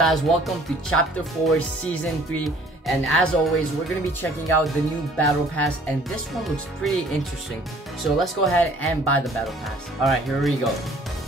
Guys, welcome to Chapter 4, Season 3. And as always, we're going to be checking out the new Battle Pass. And this one looks pretty interesting. So let's go ahead and buy the Battle Pass. Alright, here we go.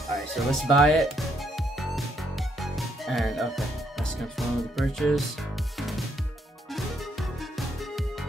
Alright, so let's buy it. And, okay, let's confirm the purchase.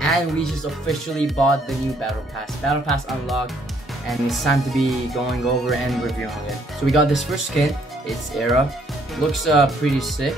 And we just officially bought the new Battle Pass. Battle Pass unlocked. And it's time to be going over and reviewing it. So we got this first skin. It's Era. Looks uh, pretty sick.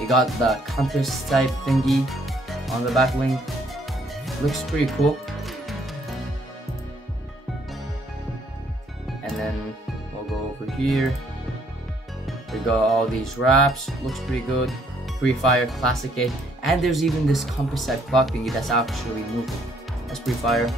You got the compass type thingy on the back wing. Looks pretty cool. And then we'll go over here. We got all these wraps. Looks pretty good. Free Fire Classic A. And there's even this compass type clock thingy that's actually moving. That's Free Fire.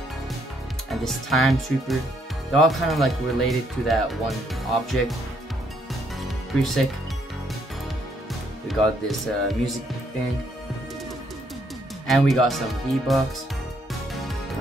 And this Time Sweeper. They're all kind of like related to that one object. Pretty sick. We got this uh, music thing. And we got some V-Bucks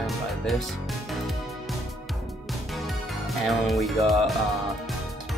I'm buy this. And we got uh,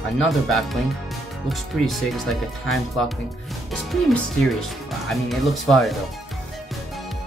another backbling. Looks pretty sick. It's like a time clock thing. It's pretty mysterious. I mean, it looks fire though.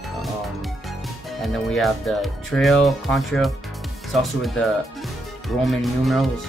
Um, and then we have the trail, contrail. It's also with the Roman numerals.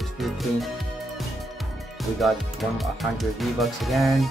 It's pretty clean. We got 100 V-Bucks again.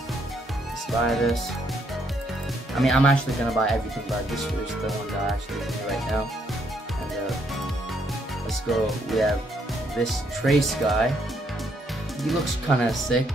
Let's buy this. I mean, I'm actually gonna buy everything, but this is the one that I actually need right now. And uh, let's go. We have this Trace guy. He looks kind of sick.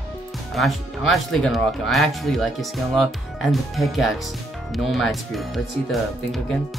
I'm actually, I'm actually gonna rock him. I actually like his skin a lot. And the pickaxe, Nomad Spirit. Let's see the thing again.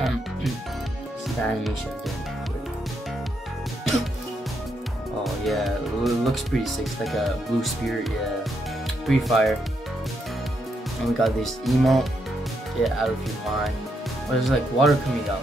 Um, see the animation. Yeah, it looks pretty sick. It's like a blue spirit, yeah. Free fire. And we got this emo. Get out of your mind. But there's like water coming out.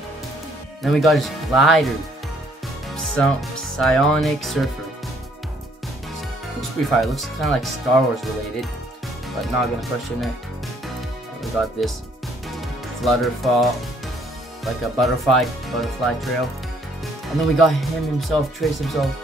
Then we got this glider. Some psionic surfer. Looks pretty fire. Looks kind of like Star Wars related, but not gonna question it. And we got this flutterfall, like a butterfly butterfly trail. And then we got him himself, Trace himself.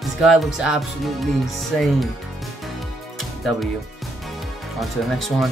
This guy looks absolutely insane. W. On to the next one.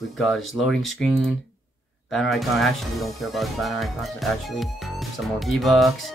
We got his loading screen. Banner icon. Actually, we don't care about the banner icons. Actually, some more V-Bucks.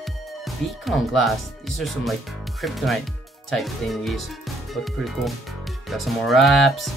Beacon glass. These are some like kryptonite type thingies. Look pretty cool. Got some more wraps.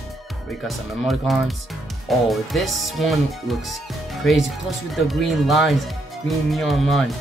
We got some emoticons. Oh, this one looks crazy. Plus with the green lines, green neon lines.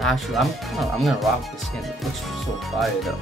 Actually, I'm gonna, I'm gonna rock the skin. It looks so fire though.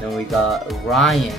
Then we got Ryan,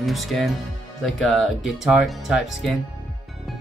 new skin. It's like a guitar type skin.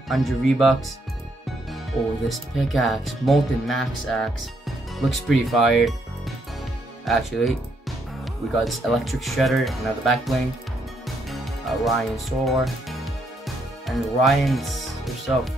100 V-Bucks. Oh, this pickaxe, Molten Max Axe. Looks pretty fire. Actually, we got this electric shredder, another back bling. Uh, Ryan sword. And Ryan's herself.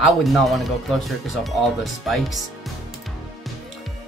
I would not want to go closer because of all the spikes.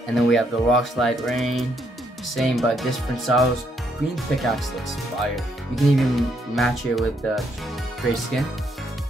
And then we have the Rock Slide Rain. Same but different styles. Green pickaxe looks fire. You can even match it with the gray skin.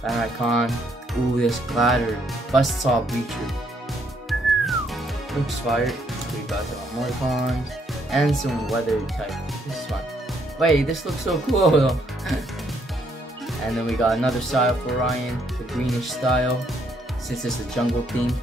Banner icon. Ooh, this glider. Buzzsaw Breacher. Looks fire. We got the emoticons. And some weather type. This is fun. Wait, this looks so cool though. and then we got another style for Ryan. The greenish style. Since it's the jungle theme.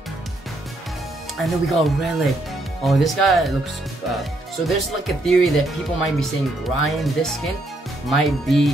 And then we got Relic. Oh, this guy looks. Uh, so there's like a theory that people might be saying Ryan, this skin, might be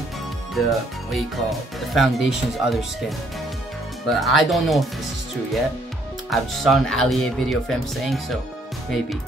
the what you call the Foundation's other skin. But I don't know if this is true yet. I just saw an Allier video of him saying so. Maybe.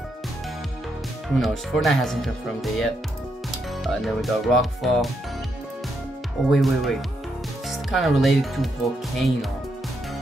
Who knows? Fortnite hasn't confirmed it yet. Uh, and then we got Rockfall. Oh wait, wait, wait. Kind of related to Volcano.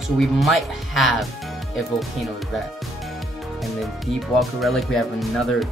So we might have a volcano event and then Deep Walker Relic, we have another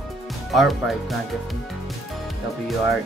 art by Grant Griffin. W art.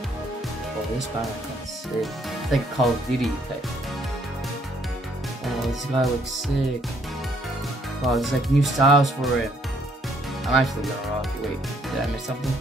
Oh, this banner is sick. It's like a Call of Duty type. Oh, this guy looks sick. Oh, there's like new styles for it. I'm actually gonna rock it. Wait, did I miss something?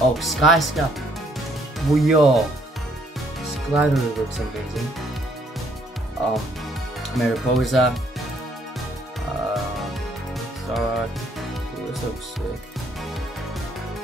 Oh, Sky Sky. Oh, yo. This glider looks amazing. Um, Mariposa. Uh, this looks sick.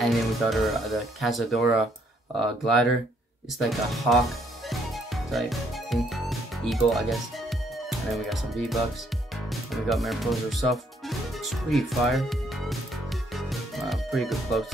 And then we got our uh, the Cazadora uh, glider. It's like a hawk type thing, eagle, I guess. And then we got some V bucks. And we got Mariposa herself. It's pretty fire. Uh, pretty good close.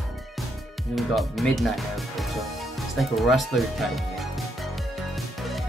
And then we got Midnight Mariposa. It's like a wrestler type.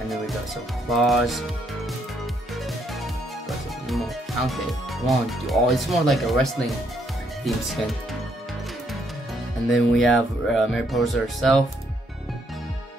And then we got some claws. Got some emo. Count it. One, two. Oh, it's more like a wrestling theme skin. And then we have uh, Mariposa herself.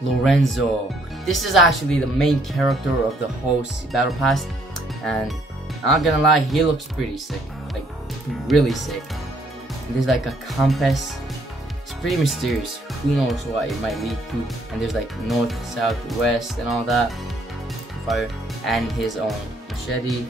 Lorenzo. This is actually the main character of the whole battle pass, and I'm not gonna lie, he looks pretty sick, like really sick. And there's like a compass. Pretty mysterious. Who knows what it might lead to? And there's like north, south, west, and all that. Fire and his own machete,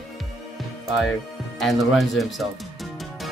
fire, and Lorenzo himself.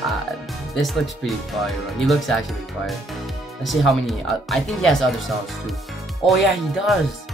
Uh, this looks pretty fire. He looks actually fire. Let's see how many. Uh, I think he has other styles too. Oh yeah, he does.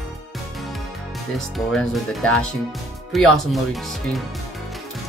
This Lorenzo the dashing, pretty awesome loading screen.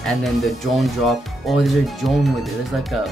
And then the drone drop. Oh, there's a drone with it. There's like a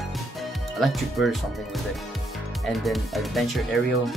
electric bird or something with it. And then adventure aerial.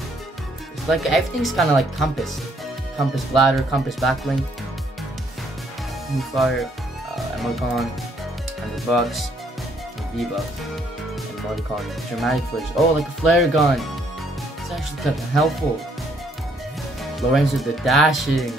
It's like everything's kind of like compass, compass bladder, compass backbling. New fire, uh, Emoticon, and the bucks, and V-bucks, and Emoticon, dramatic flares. Oh, like a flare gun. It's actually kind of helpful. Lorenzo the dashing.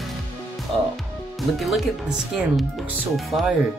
Oh, look at look at the skin. Looks so fire.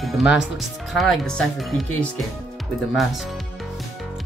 With the mask, looks kind of like the SypherPK skin with the mask.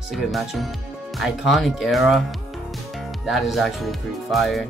It's a good matching. Iconic era. That is actually pretty fire.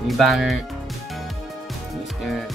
New banner. New skin.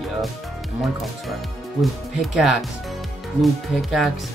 Yup. And one comes right. With pickaxe. Blue pickaxe.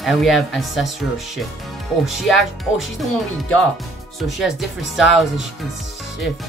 And we have ancestral shift. Oh, she actually, oh, she's the one we got. So she has different styles and she can shift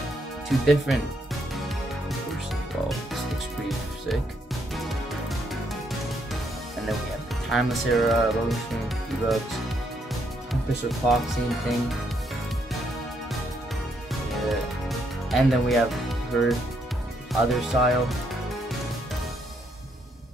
to different. Timeless era, V-Bucks, compass or clock, same thing. Yeah. And then we have her other style.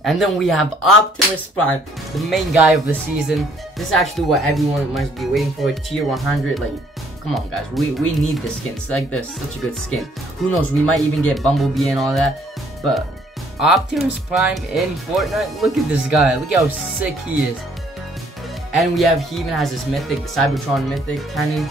And then we have Optimus Prime, the main guy of the season. This is actually what everyone must be waiting for. Tier 100, like, come on guys, we, we need this skin. It's like this, such a good skin. Who knows, we might even get Bumblebee and all that. But Optimus Prime in Fortnite, look at this guy. Look how sick he is. And we have, he even has this mythic, the Cybertron mythic cannon.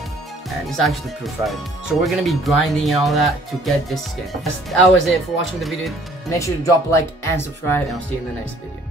And it's actually pretty fire. So we're gonna be grinding and all that to get this skin. That was it for watching the video. Make sure to drop a like and subscribe, and I'll see you in the next video.